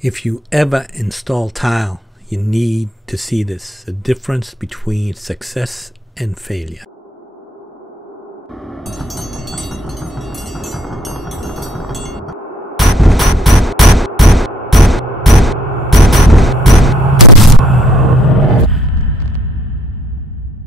If you ever install tile, you need to see this, the difference between success and failure.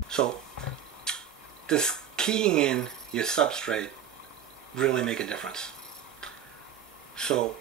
So, does keying in your substrate really make a difference? So,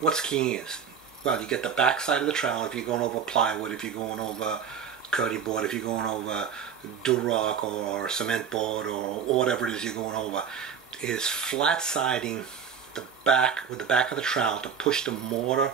what's keying is? Well, you get the back side of the trowel if you're going over plywood, if you're going over Kerdi board, if you're going over Durock or cement board or whatever it is you're going over, is flat siding the back with the back of the trowel to push the mortar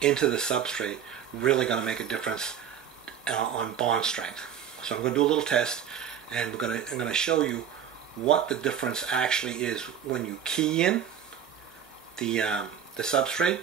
into the substrate really going to make a difference uh, on bond strength. So I'm going to do a little test and we're going to, I'm going to show you what the difference actually is when you key in the, um, the substrate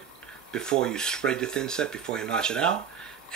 before you spread your thin set, before you notch it out,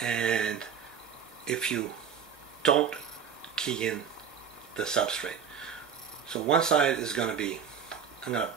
and if you don't key in the substrate. So one side is going to be, I'm going to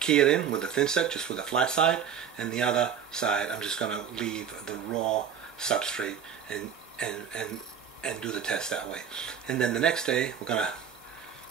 key it in with the thin set, just with a flat side, and the other side I'm just going to leave the raw substrate and, and, and and do the test that way. And then the next day, we're gonna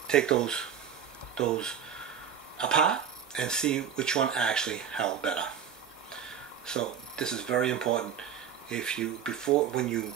take those those apart and see which one actually held better. So this is very important. If you before when you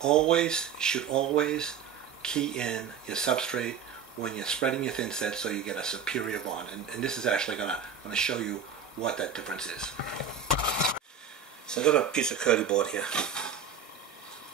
always should always key in your substrate when you're spreading your thin set so you get a superior bond. And, and this is actually gonna gonna show you what that difference is. So I've got a piece of Kerdi board here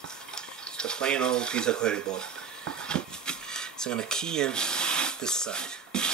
It's a plain old piece of Kerdi board. So I'm to key in this side.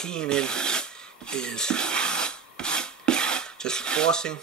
Keying in is just forcing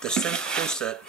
the thin set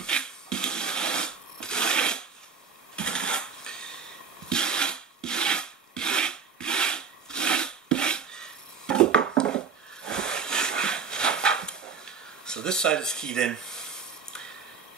So this side is keyed in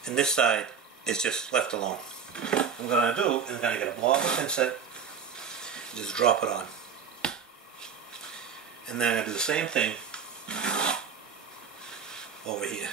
and this side is just left alone. What I'm going to do is I'm going to get a blow off a thin set and just drop it on. And then to do the same thing over here.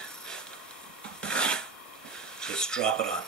Just drop it on.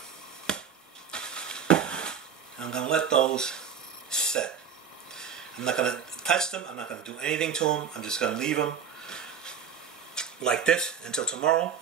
I'm going to let those set. I'm not going to touch them. I'm not going to do anything to them. I'm just going to leave them like this until tomorrow.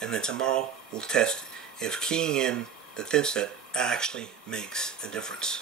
And then tomorrow we'll test if keying in the thin set actually makes a difference.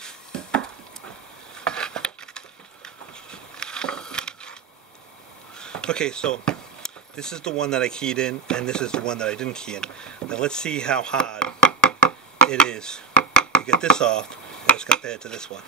Okay, so this is the one that I keyed in and this is the one that I didn't key in. Now let's see how hard it is to get this off as compared to this one.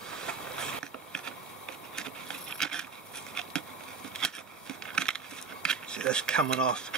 See that's coming off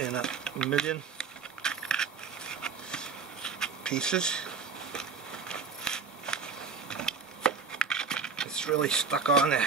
in a million pieces. It's really stuck on there.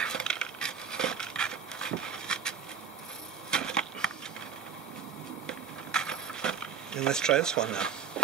And let's try this one now.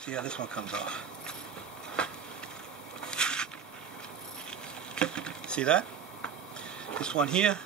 See how this one comes off. See that? This one here,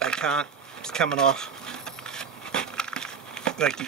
I can't, it's coming off like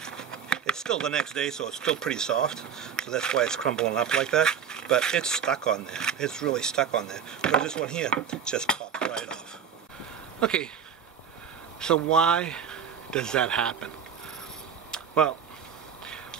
it's still the next day, so it's still pretty soft. So that's why it's crumbling up like that. But it's stuck on there. It's really stuck on there. But this one here just popped right off. Okay, so why does that happen? Well,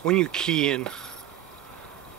when you key in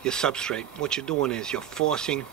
your substrate, what you're doing is you're forcing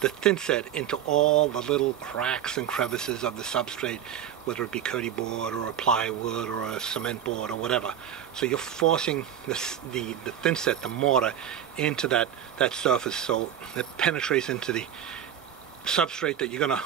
the thin set into all the little cracks and crevices of the substrate, whether it be Kerdi board or a plywood or a cement board or whatever. So you're forcing the, the, the thin set, the mortar, into that, that surface so it penetrates into the substrate that you're going to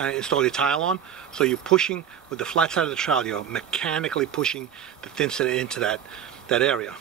uh, install your tile on. So you're pushing with the flat side of the trowel, you're mechanically pushing the thin set into that, that area.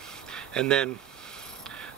And then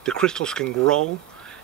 the crystals can grow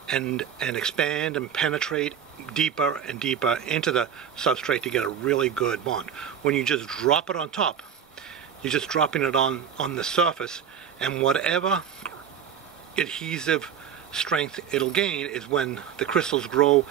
and, and expand and penetrate deeper and deeper into the substrate to get a really good bond. When you just drop it on top, you're just dropping it on, on the surface and whatever adhesive strength it'll gain is when the crystals grow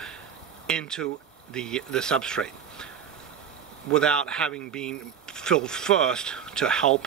into the, the substrate without having been filled first to help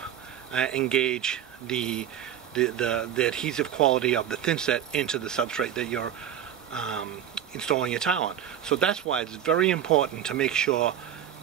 uh, engage the, the, the, the adhesive quality of the thin set into the substrate that you're um, installing your tile on. So that's why it's very important to make sure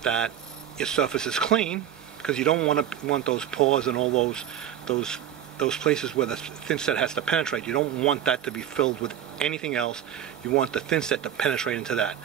that your surface is clean because you don't want to want those pores and all those those those places where the thin set has to penetrate. You don't want that to be filled with anything else. You want the thin set to penetrate into that.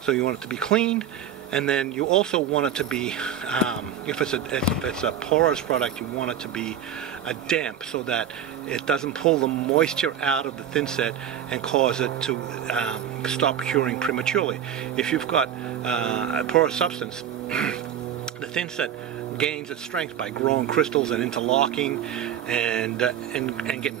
So you want it to be cleaned and then you also want it to be, um, if, it's a, if it's a porous product, you want it to be a damp so that it doesn't pull the moisture out of the thin set and cause it to um, stop curing prematurely. If you've got uh, a porous substance, the thin set gains its strength by growing crystals and interlocking and, uh, and, and getting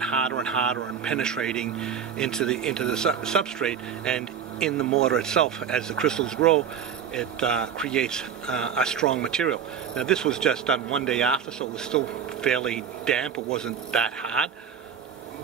harder and harder and penetrating into the, into the su substrate and in the mortar itself as the crystals grow it uh, creates uh, a strong material. Now this was just done one day after, so it was still fairly damp. It wasn't that hard,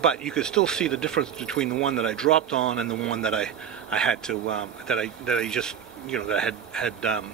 but you could still see the difference between the one that I dropped on and the one that I, I had to um, that I that I just you know that I had had um,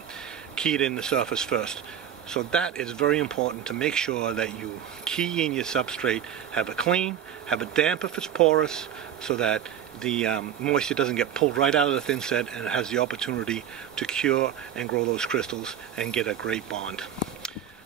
keyed in the surface first. So that is very important to make sure that you key in your substrate, have it clean, have it damp if it's porous, so that the um, moisture doesn't get pulled right out of the thin set and it has the opportunity to cure and grow those crystals and get a great bond.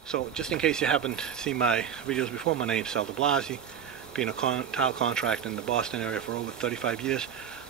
So just in case you haven't seen my videos before, my name is Sal DiBlasi. Being a con tile contractor in the Boston area for over 35 years,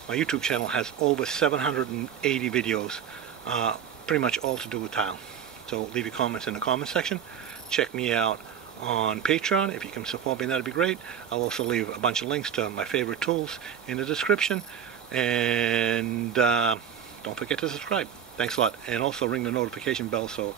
my YouTube channel has over 780 videos, uh, pretty much all to do with tile. So leave your comments in the comment section. Check me out on Patreon. If you can support me, that'd be great. I'll also leave a bunch of links to my favorite tools in the description. And uh, don't forget to subscribe. Thanks a lot. And also ring the notification bell so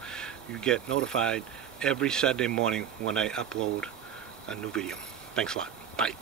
you get notified every Saturday morning when I upload a new video. Thanks a lot. Bye.